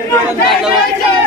জয় জয় জয়